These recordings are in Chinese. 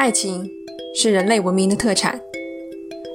爱情是人类文明的特产。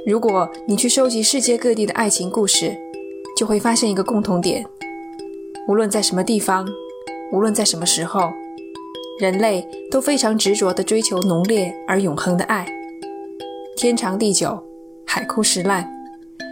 如果你去收集世界各地的爱情故事，就会发现一个共同点：无论在什么地方，无论在什么时候，人类都非常执着地追求浓烈而永恒的爱，天长地久，海枯石烂，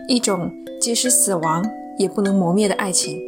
一种即使死亡也不能磨灭的爱情。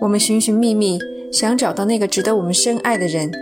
我们寻寻觅觅，想找到那个值得我们深爱的人，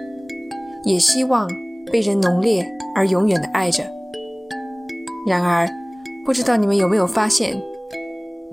也希望被人浓烈而永远的爱着。然而，不知道你们有没有发现？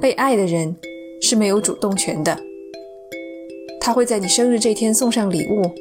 被爱的人是没有主动权的，他会在你生日这天送上礼物，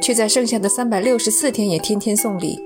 却在剩下的三百六十四天也天天送礼，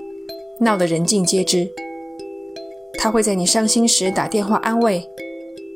闹得人尽皆知。他会在你伤心时打电话安慰，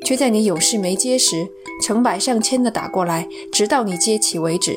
却在你有事没接时成百上千的打过来，直到你接起为止。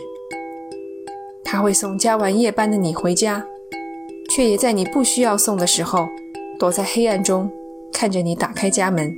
他会送加完夜班的你回家，却也在你不需要送的时候，躲在黑暗中看着你打开家门。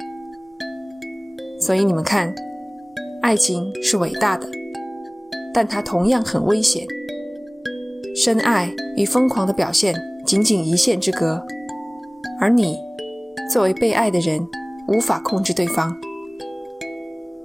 所以你们看，爱情是伟大的，但它同样很危险。深爱与疯狂的表现仅仅一线之隔，而你作为被爱的人，无法控制对方。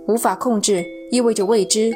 无法控制意味着未知，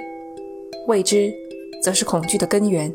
未知则是恐惧的根源。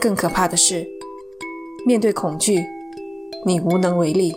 更可怕的是，面对恐惧，你无能为力。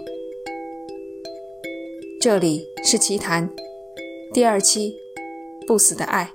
这里是奇谈第二期，不死的爱。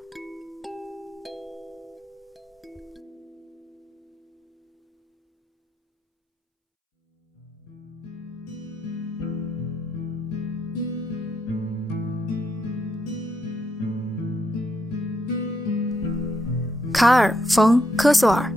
卡尔·冯·科索尔，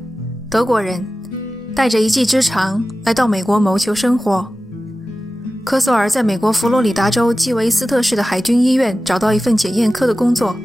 德国人，带着一技之长来到美国谋求生活。科索尔在美国佛罗里达州基维斯特市的海军医院找到一份检验科的工作，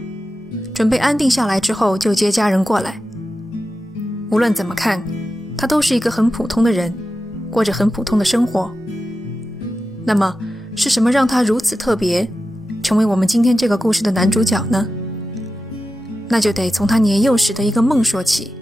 准备安定下来之后就接家人过来。无论怎么看，他都是一个很普通的人，过着很普通的生活。那么，是什么让他如此特别，成为我们今天这个故事的男主角呢？那就得从他年幼时的一个梦说起。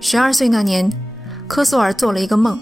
十二岁那年，科索尔做了一个梦，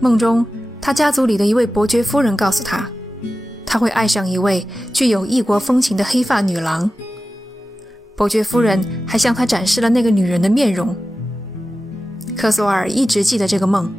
梦中。他家族里的一位伯爵夫人告诉他，他会爱上一位具有异国风情的黑发女郎。伯爵夫人还向他展示了那个女人的面容。科索尔一直记得这个梦，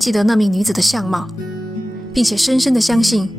记得那名女子的相貌，并且深深的相信，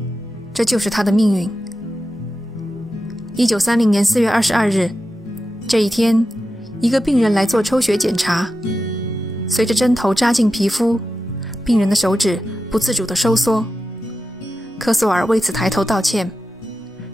这就是他的命运。一九三零年四月二十二日，这一天，一个病人来做抽血检查，随着针头扎进皮肤，病人的手指。不自主的收缩，科索尔为此抬头道歉，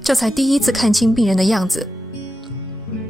这才第一次看清病人的样子。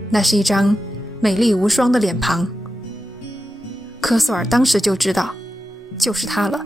那是一张美丽无双的脸庞。科索尔当时就知道，就是她了，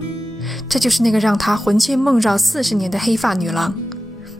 这就是那个让他魂牵梦绕四十年的黑发女郎，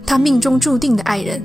他命中注定的爱人。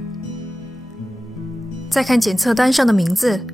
再看检测单上的名字，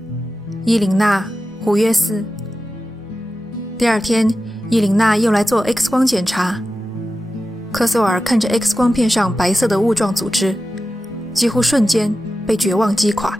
伊琳娜·胡约斯。第二天。伊琳娜又来做 X 光检查。科索尔看着 X 光片上白色的雾状组织，几乎瞬间被绝望击垮。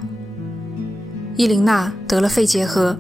伊琳娜得了肺结核。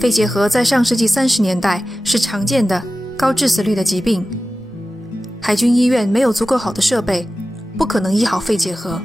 肺结核在上世纪三十年代是常见的高致死率的疾病。海军医院没有足够好的设备，不可能医好肺结核。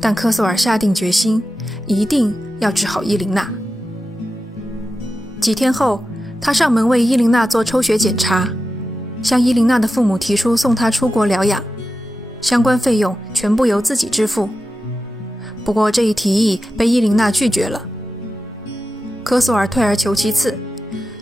但科索尔下定决心，一定要治好伊琳娜。几天后。他上门为伊琳娜做抽血检查，向伊琳娜的父母提出送她出国疗养，相关费用全部由自己支付。不过这一提议被伊琳娜拒绝了。科索尔退而求其次，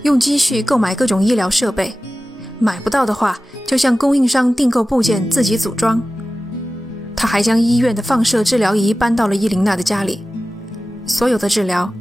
用积蓄购买各种医疗设备，买不到的话就向供应商订购部件自己组装。他还将医院的放射治疗仪搬到了伊琳娜的家里，所有的治疗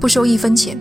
不收一分钱。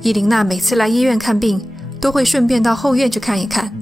伊琳娜每次来医院看病，都会顺便到后院去看一看。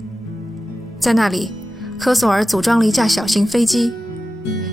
在那里，科索尔组装了一架小型飞机，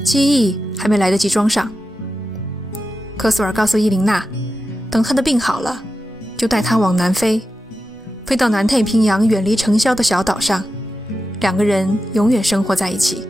机翼还没来得及装上。科索尔告诉伊琳娜，等他的病好了，就带她往南飞，飞到南太平洋远离尘嚣的小岛上，两个人永远生活在一起。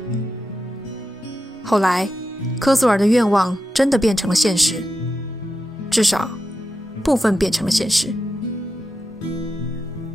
后来，科索尔的愿望真的变成了现实，至少。部分变成了现实。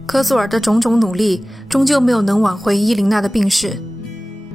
科索尔的种种努力，终究没有能挽回伊琳娜的病逝。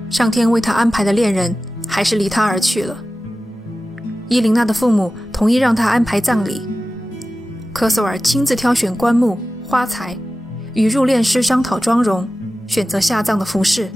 上天为他安排的恋人，还是离他而去了。伊琳娜的父母同意让他安排葬礼。科索尔亲自挑选棺木、花材，与入殓师商讨妆容，选择下葬的服饰，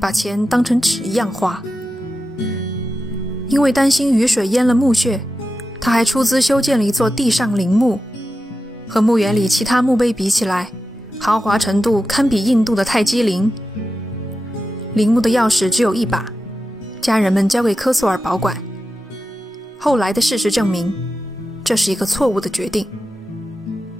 把钱当成纸一样花。因为担心雨水淹了墓穴，他还出资修建了一座地上陵墓，和墓园里其他墓碑比起来。豪华程度堪比印度的泰姬陵。陵墓的钥匙只有一把，家人们交给科索尔保管。后来的事实证明，这是一个错误的决定。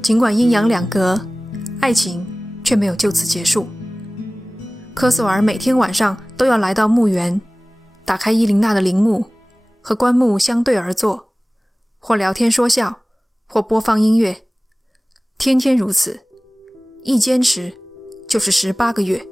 尽管阴阳两隔，爱情却没有就此结束。科索尔每天晚上都要来到墓园，打开伊琳娜的陵墓，和棺木相对而坐，或聊天说笑，或播放音乐，天天如此。一坚持就是十八个月。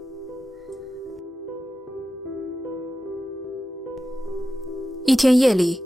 一天夜里，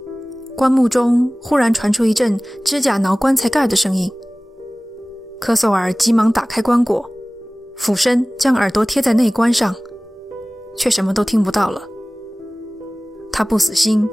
棺木中忽然传出一阵指甲挠棺材盖的声音。科索尔急忙打开棺椁，俯身将耳朵贴在内棺上，却什么都听不到了。他不死心，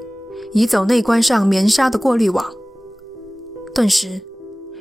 移走内棺上棉纱的过滤网。顿时，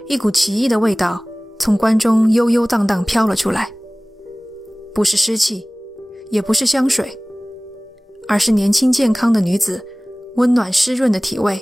一股奇异的味道。从棺中悠悠荡荡飘了出来，不是湿气，也不是香水，而是年轻健康的女子温暖湿润的体味。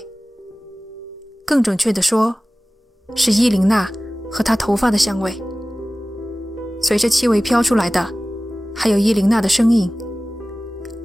更准确地说，是伊琳娜和她头发的香味。随着气味飘出来的，还有伊琳娜的声音，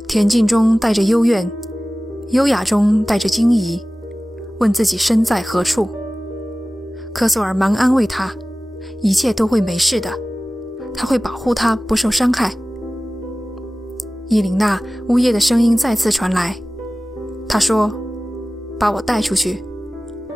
恬静中带着幽怨，优雅中带着惊疑，问自己身在何处。科索尔忙安慰他。一切都会没事的，他会保护她不受伤害。伊琳娜呜咽的声音再次传来，她说：“把我带出去，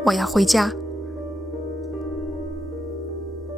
我要回家。”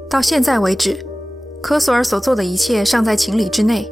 到现在为止，科索尔所做的一切尚在情理之内。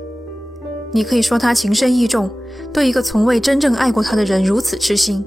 你可以说他情深意重，对一个从未真正爱过他的人如此痴心；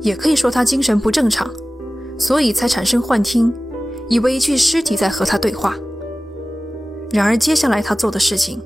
也可以说他精神不正常，所以才产生幻听。以为一具尸体在和他对话。然而，接下来他做的事情，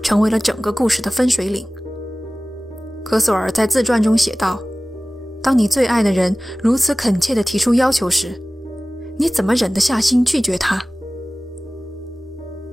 成为了整个故事的分水岭。科索尔在自传中写道：“当你最爱的人如此恳切地提出要求时，你怎么忍得下心拒绝他？”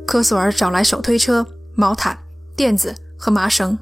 科索尔找来手推车、毛毯、垫子和麻绳，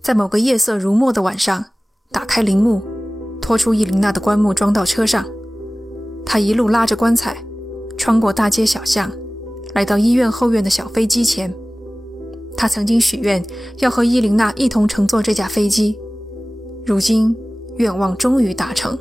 在某个夜色如墨的晚上，打开陵墓，拖出伊琳娜的棺木，装到车上。他一路拉着棺材，穿过大街小巷，来到医院后院的小飞机前。他曾经许愿要和伊琳娜一同乘坐这架飞机，如今愿望终于达成。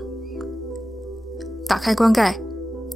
打开棺盖，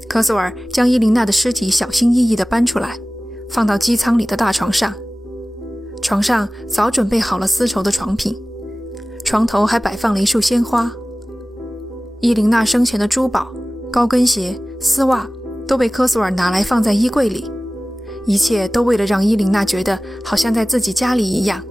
科索尔将伊琳娜的尸体小心翼翼地搬出来，放到机舱里的大床上。床上早准备好了丝绸的床品，床头还摆放了一束鲜花。伊琳娜生前的珠宝。高跟鞋、丝袜都被科索尔拿来放在衣柜里，一切都为了让伊琳娜觉得好像在自己家里一样。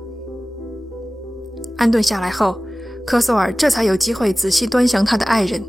安顿下来后，科索尔这才有机会仔细端详他的爱人。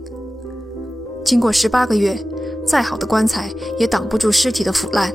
经过十八个月，再好的棺材也挡不住尸体的腐烂。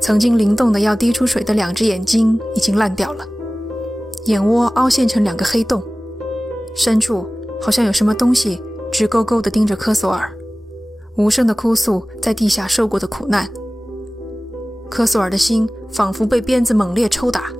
曾经灵动的要滴出水的两只眼睛已经烂掉了，眼窝凹陷成两个黑洞，深处好像有什么东西。直勾勾地盯着科索尔，无声地哭诉在地下受过的苦难。科索尔的心仿佛被鞭子猛烈抽打。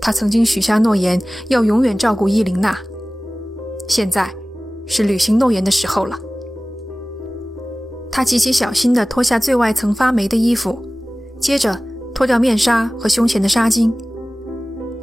他曾经许下诺言，要永远照顾伊琳娜，现在是履行诺言的时候了。他极其小心地脱下最外层发霉的衣服，接着脱掉面纱和胸前的纱巾。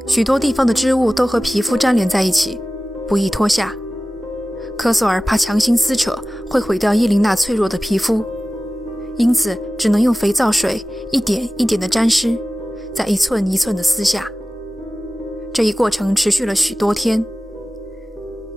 许多地方的织物都和皮肤粘连在一起，不易脱下。科索尔怕强行撕扯会毁掉伊琳娜脆弱的皮肤，因此只能用肥皂水一点一点地沾湿，再一寸一寸地撕下。这一过程持续了许多天。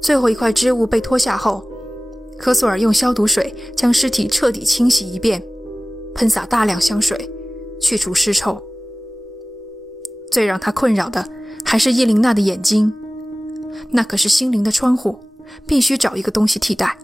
最后一块织物被脱下后，科索尔用消毒水将尸体彻底清洗一遍，喷洒大量香水，去除尸臭。最让他困扰的还是伊琳娜的眼睛，那可是心灵的窗户。必须找一个东西替代。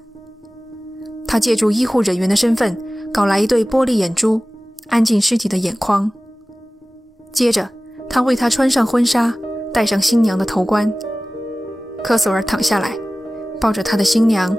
他借助医护人员的身份，搞来一对玻璃眼珠，安进尸体的眼眶。接着，他为她穿上婚纱，戴上新娘的头冠。科索尔躺下来，抱着他的新娘，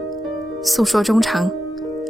诉说衷肠，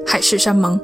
海誓山盟。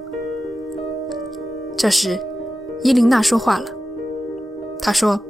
这时，伊琳娜说话了。她说：“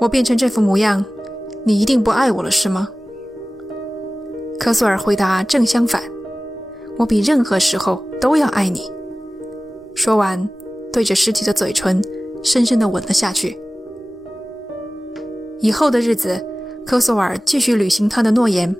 我变成这副模样，你一定不爱我了，是吗？”科索尔回答：“正相反，我比任何时候都要爱你。”说完，对着尸体的嘴唇深深地吻了下去。以后的日子，科索尔继续履行他的诺言。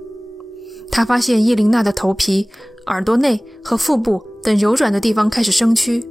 他发现伊琳娜的头皮、耳朵内和腹部等柔软的地方开始生蛆，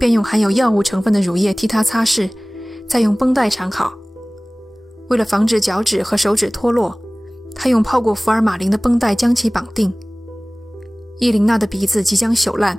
便用含有药物成分的乳液替她擦拭。再用绷带缠好。为了防止脚趾和手指脱落，他用泡过福尔马林的绷带将其绑定。伊琳娜的鼻子即将朽烂，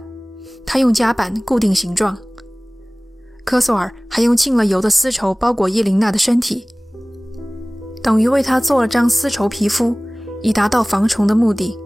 他用夹板固定形状。科索尔还用浸了油的丝绸包裹伊琳娜的身体，等于为她做了张丝绸皮肤，以达到防虫的目的。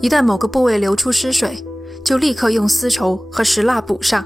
一旦某个部位流出湿水，就立刻用丝绸和石蜡补上。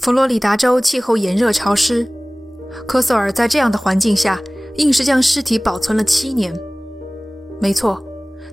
佛罗里达州气候炎热潮湿，科索尔在这样的环境下，硬是将尸体保存了七年。没错，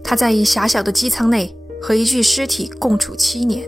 他在一狭小的机舱内和一具尸体共处七年。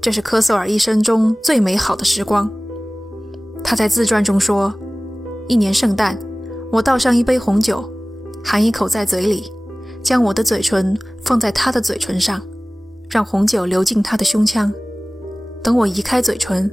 这是科索尔一生中最美好的时光。他在自传中说：“一年圣诞，我倒上一杯红酒，含一口在嘴里，将我的嘴唇放在他的嘴唇上，让红酒流进他的胸腔。”等我移开嘴唇，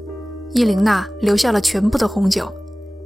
伊琳娜留下了全部的红酒，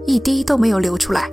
一滴都没有流出来。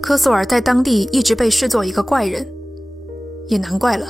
科索尔在当地一直被视作一个怪人，也难怪了。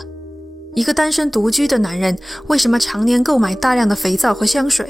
一个单身独居的男人，为什么常年购买大量的肥皂和香水，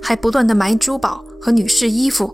还不断的买珠宝和女士衣服？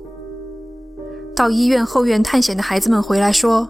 到医院后院探险的孩子们回来说，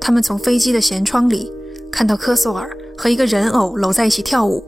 他们从飞机的舷窗里看到科索尔和一个人偶搂在一起跳舞。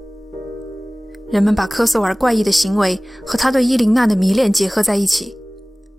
人们把科索尔怪异的行为和他对伊琳娜的迷恋结合在一起，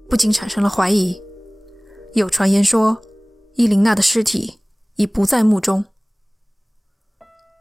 不禁产生了怀疑。有传言说，伊琳娜的尸体已不在墓中。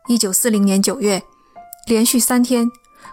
一九四零年九月，连续三天，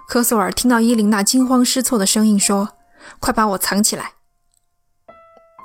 科索尔听到伊琳娜惊慌失措的声音，说：“快把我藏起来！”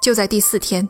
就在第四天，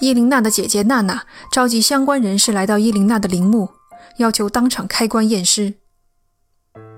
伊琳娜的姐姐娜娜召集相关人士来到伊琳娜的陵墓，要求当场开棺验尸。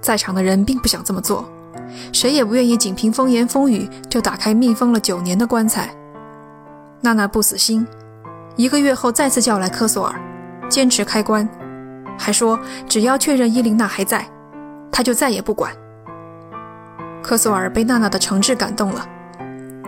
在场的人并不想这么做，谁也不愿意仅凭风言风语就打开密封了九年的棺材。娜娜不死心，一个月后再次叫来科索尔，坚持开棺，还说只要确认伊琳娜还在，他就再也不管。科索尔被娜娜的诚挚感动了，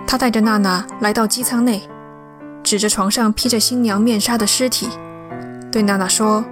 他带着娜娜来到机舱内，指着床上披着新娘面纱的尸体，对娜娜说：“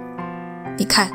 你看，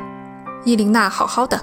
伊琳娜好好的。”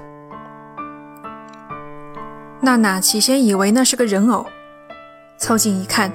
娜娜起先以为那是个人偶，凑近一看，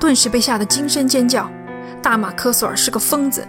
顿时被吓得惊声尖叫，大骂科索尔是个疯子。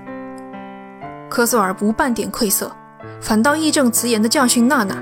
科索尔不半点愧色，反倒义正辞严地教训娜娜：“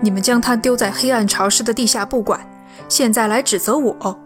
你们将她丢在黑暗潮湿的地下不管，现在来指责我？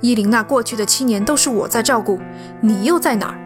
伊琳娜过去的七年都是我在照顾，你又在哪儿？”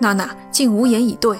娜娜竟无言以对。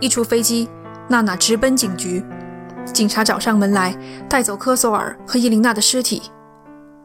一出飞机，娜娜直奔警局。警察找上门来，带走科索尔和伊琳娜的尸体，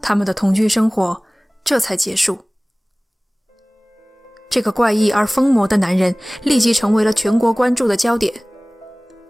他们的同居生活这才结束。这个怪异而疯魔的男人立即成为了全国关注的焦点，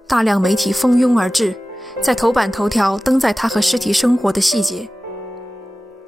大量媒体蜂拥而至，在头版头条登载他和尸体生活的细节。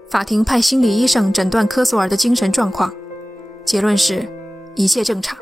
法庭派心理医生诊断科索尔的精神状况，结论是一切正常。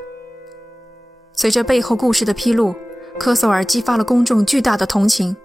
随着背后故事的披露。科索尔激发了公众巨大的同情，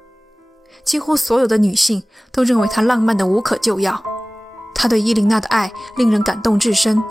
几乎所有的女性都认为他浪漫的无可救药。他对伊琳娜的爱令人感动至深，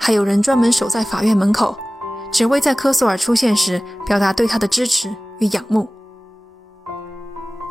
还有人专门守在法院门口，只为在科索尔出现时表达对他的支持与仰慕。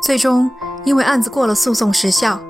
最终，因为案子过了诉讼时效，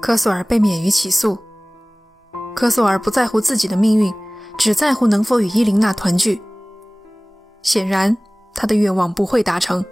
科索尔被免于起诉。科索尔不在乎自己的命运，只在乎能否与伊琳娜团聚。显然。他的愿望不会达成。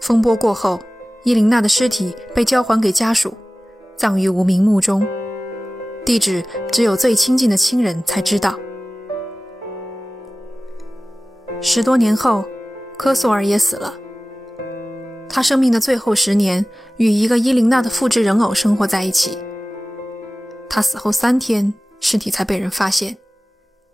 风波过后，伊琳娜的尸体被交还给家属，葬于无名墓中，地址只有最亲近的亲人才知道。十多年后，科索尔也死了。他生命的最后十年，与一个伊琳娜的复制人偶生活在一起。他死后三天，尸体才被人发现。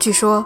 据说，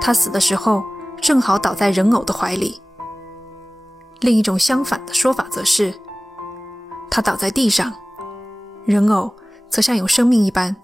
他死的时候正好倒在人偶的怀里。另一种相反的说法则是，他倒在地上，人偶则像有生命一般，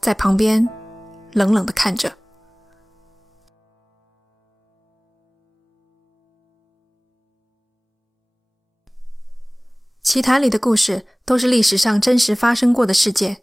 在旁边冷冷地看着。奇谈里的故事都是历史上真实发生过的事件。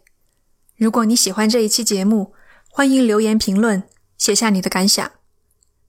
如果你喜欢这一期节目，欢迎留言评论，写下你的感想。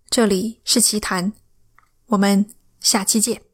这里是奇谈，我们下期见。